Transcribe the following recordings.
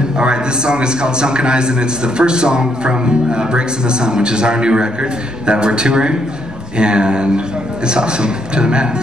All right, this song is called Sunken Eyes, and it's the first song from uh, Breaks in the Sun, which is our new record that we're touring, and it's awesome to the max.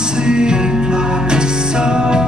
sleep like a song.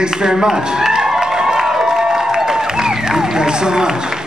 Thanks very much. Thank you guys so much.